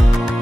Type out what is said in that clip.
you